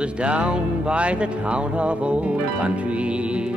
was down by the town of Old Bantry,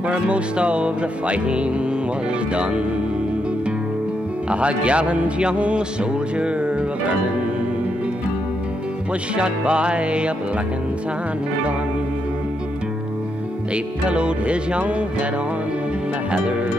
where most of the fighting was done. A gallant young soldier of Ireland was shot by a black and tan gun. They pillowed his young head on the heather,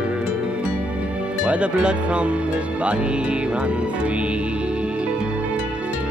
where the blood from his body ran free.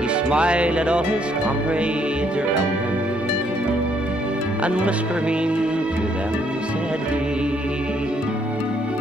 He smiled at all his comrades around him, and whispering to them said he,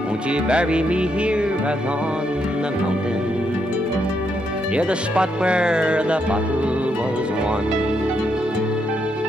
Won't you bury me here out on the mountain, near the spot where the battle was won,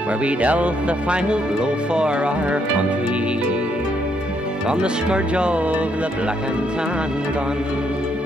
where we dealt the final blow for our country, from the scourge of the black and tan gun.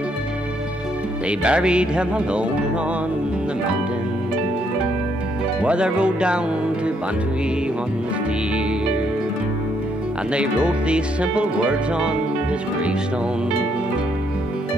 They buried him alone on the mountain Where the road down to Bantry runs dear And they wrote these simple words on his gravestone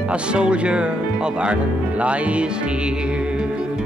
A soldier of Ireland lies here.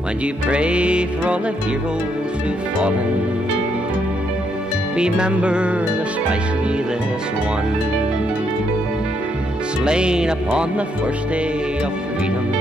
When you pray for all the heroes who've fallen Remember especially this one slain upon the first day of freedom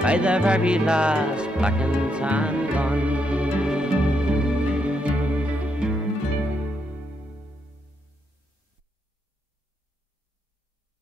by the very last black and tan gun.